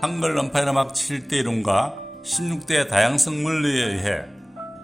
한글 음파이르막 7대 이론과 16대 다양성 물리에 의해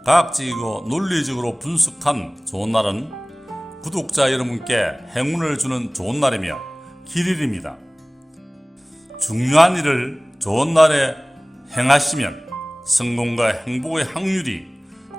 과학적이고 논리적으로 분석한 좋은 날은 구독자 여러분께 행운을 주는 좋은 날이며 길일입니다. 중요한 일을 좋은 날에 행하시면 성공과 행복의 확률이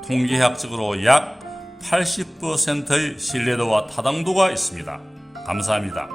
통계학적으로 약 80%의 신뢰도와 타당도가 있습니다. 감사합니다.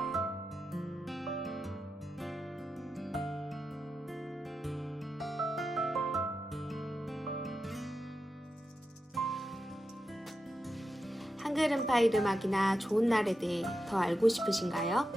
한글 음파일 음악이나 좋은 날에 대해 더 알고 싶으신가요?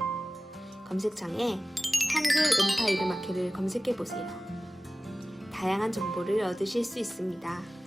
검색창에 한글 음파일 음악회를 검색해 보세요. 다양한 정보를 얻으실 수 있습니다.